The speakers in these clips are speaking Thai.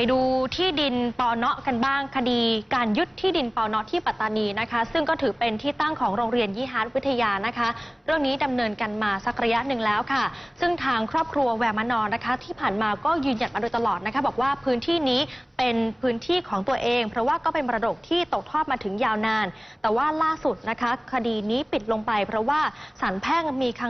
ไปดูที่ดินปอเนาะกันบ้างคดีการยึดที่ดินปอเนาะที่ปัตตานีนะคะ ซึ่งก็ถือเป็นที่ตั้งของโรงเรียนยี่ฮาร์ดวิทยานะคะ เรื่องนี้ดำเนินกันมาสักระยะหนึ่งแล้วค่ะ ซึ่งทางครอบครัวแวร์มานอนนะคะ ที่ผ่านมาก็ยืนหยัดมาโดยตลอดนะคะ บอกว่าพื้นที่นี้เป็นพื้นที่ของตัวเอง เพราะว่าก็เป็นมรดกที่ตกทอดมาถึงยาวนาน แต่ว่าล่าสุดนะคะ คดีนี้ปิดลงไป เพราะว่าศาลแพ่งมีค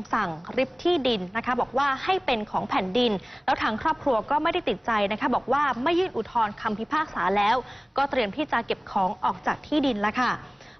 ำสั่งริบที่ดินนะคะ บอกว่าให้เป็นของแผ่นดิน แล้วทางครอบครัวก็ไม่ได้ติดใจนะคะ บอกว่าไม่ยื่นอุทธรณ์คำพิพากษาแล้ว ก็เตรียมที่จะเก็บของออกจากที่ดินแล้วค่ะ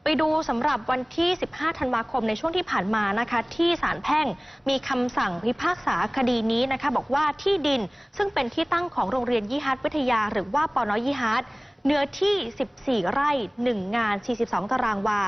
ไปดูสำหรับวันที่ 15 ธันวาคมในช่วงที่ผ่านมานะคะ ที่ศาลแพ่งมีคำสั่งพิพากษาคดีนี้นะคะ บอกว่าที่ดินซึ่งเป็นที่ตั้งของโรงเรียนยี่ฮัตวิทยา หรือว่าปอนอยี่ฮัต เนื้อที่ 14 ไร่ 1 งาน 42 ตารางวา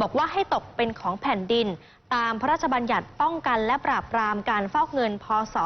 บอกว่าให้ตกเป็นของแผ่นดิน ตามพระราชบัญญัติป้องกันและปราบปรามการฟอกเงิน พศ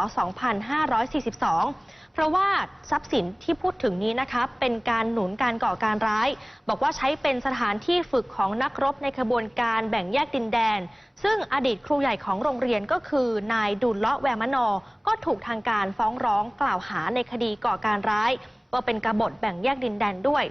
2542 เพราะว่าทรัพย์สินที่พูดถึงนี้นะคะเป็นการหนุนการก่อการร้าย บอกว่าใช้เป็นสถานที่ฝึกของนักรบในขบวนการแบ่งแยกดินแดน ซึ่งอดีตครูใหญ่ของโรงเรียนก็คือนายดุลเลาะแวมนอ ก็ถูกทางการฟ้องร้องกล่าวหาในคดีก่อการร้าย ว่าเป็นกบฏแบ่งแยกดินแดนด้วย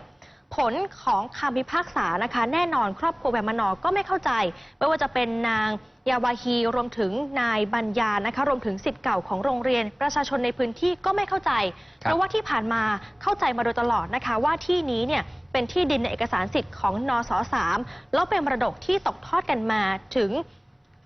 ผลของคำพิพากษานะคะ แน่นอนครอบครัวแวมนอก็ไม่เข้าใจ ไม่ว่าจะเป็นนางยาวาฮีรวมถึงนายบัญญานะคะ รวมถึงสิทธิ์เก่าของโรงเรียน ประชาชนในพื้นที่ก็ไม่เข้าใจครับเพราะว่าที่ผ่านมาเข้าใจมาโดยตลอดนะคะ ว่าที่นี้เนี่ยเป็นที่ดินในเอกสารสิทธิ์ของนสสามแล้วเป็นมรดกที่ตกทอดกันมาถึง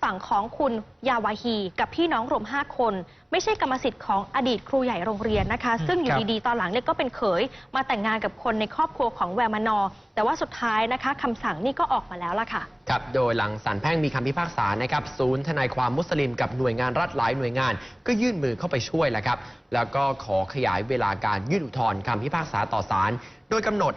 ฝั่งของคุณยาวาฮี กับพี่น้องรวม 5 คน ไม่ใช่กรรมสิทธิ์ของอดีตครูใหญ่โรงเรียนนะคะ ซึ่งอยู่ครับดีๆ ตอนหลังเนี่ยก็เป็นเขย มาแต่งงานกับคนในครอบครัวของแวร์มานอ แต่ว่าสุดท้ายนะคะคำสั่งนี่ก็ออกมาแล้วล่ะค่ะครับโดยหลังศาลแพ่งมีคำพิพากษานะครับศูนย์ทนายความมุสลิมกับหน่วยงานรัฐหลายหน่วยงาน ก็ยื่นมือเข้าไปช่วยแหละครับ แล้วก็ขอขยายเวลาการยื่นอุทธรณ์คำพิพากษาต่อศาลโดยกำหนด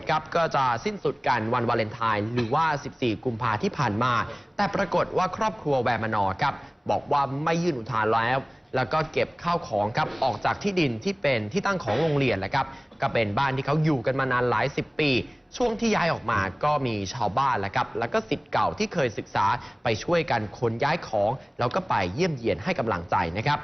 ครับก็จะสิ้นสุดกันวันวาเลนไทน์หรือว่า 14 กุมภาที่ผ่านมา แต่ปรากฏว่าครอบครัวแวร์มานอครับบอกว่าไม่ยื่นอุทธรณ์แล้ว แล้วก็เก็บข้าวของครับออกจากที่ดินที่เป็นที่ตั้งของโรงเรียนแหละครับก็เป็นบ้านที่เขาอยู่กันมานานหลายสิบปี ช่วงที่ย้ายออกมาก็มีชาวบ้านแหละครับ แล้วก็สิทธิ์เก่าที่เคยศึกษาไปช่วยกันขนย้ายของ แล้วก็ไปเยี่ยมเยียนให้กำลังใจนะครับ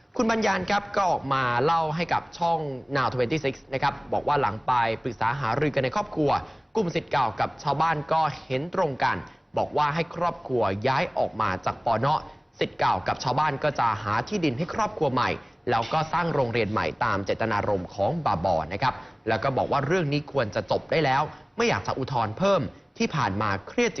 คุณบัญญาณครับก็ออกมาเล่าให้กับช่อง Now 26 นะครับ บอกว่าหลังไปปรึกษาหารือกันในครอบครัว กลุ่มสิทธิ์เก่ากับชาวบ้านก็เห็นตรงกัน บอกว่าให้ครอบครัวย้ายออกมาจากปอเนาะสิทธิ์เก่ากับชาวบ้านก็จะหาที่ดินให้ครอบครัวใหม่ แล้วก็สร้างโรงเรียนใหม่ตามเจตนารมณ์ของบาบอนะครับแล้วก็บอกว่าเรื่องนี้ควรจะจบได้แล้ว ไม่อยากจะอุทธรณ์เพิ่มที่ผ่านมาเครียดจ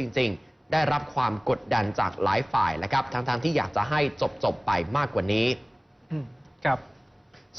ริง ๆ ได้รับความกดดันจากหลายฝ่ายนะครับทั้งๆที่อยากจะให้จบๆไปมากกว่านี้ครับ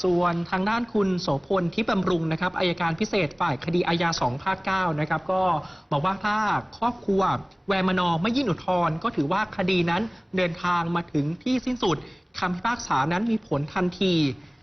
ส่วนทางด้านคุณโสพลที่บำรุงนะครับอายการพิเศษฝ่ายคดีอาญา2ภาค9นะครับก็บอกว่าถ้าครอบครัวแวร์มนอไม่ยื่นอุทธรณ์ก็ถือว่าคดีนั้นเดินทางมาถึงที่สิ้นสุดคำพิพากษานั้นมีผลทันที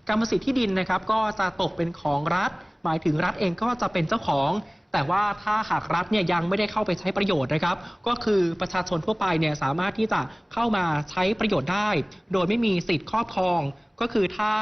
กรรมสิทธิ์ที่ดินนะครับก็จะตกเป็นของรัฐ หมายถึงรัฐเองก็จะเป็นเจ้าของ แต่ว่าถ้าหากรัฐเนี่ยยังไม่ได้เข้าไปใช้ประโยชน์นะครับ ก็คือประชาชนทั่วไปเนี่ยสามารถที่จะเข้ามาใช้ประโยชน์ได้ โดยไม่มีสิทธิ์ครอบครอง ก็คือถ้า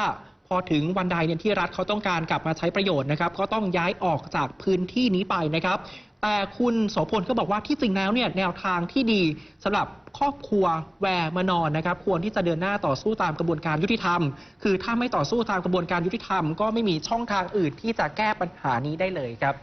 พอถึงวันใดเนี่ยที่รัฐเขาต้องการกลับมาใช้ประโยชน์นะครับก็ต้องย้ายออกจากพื้นที่นี้ไปนะครับ แต่คุณโสพลก็บอกว่าที่จริงแล้วเนี่ยแนวทางที่ดีสำหรับครอบครัวแวร์มานอนนะครับ ควรที่จะเดินหน้าต่อสู้ตามกระบวนการยุติธรรม คือถ้าไม่ต่อสู้ตามกระบวนการยุติธรรม ก็ไม่มีช่องทางอื่นที่จะแก้ปัญหานี้ได้เลยครับ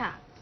ค่ะ